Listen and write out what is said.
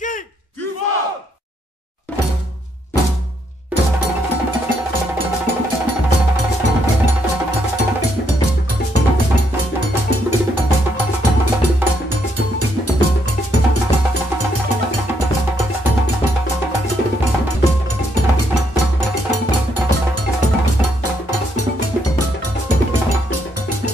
game.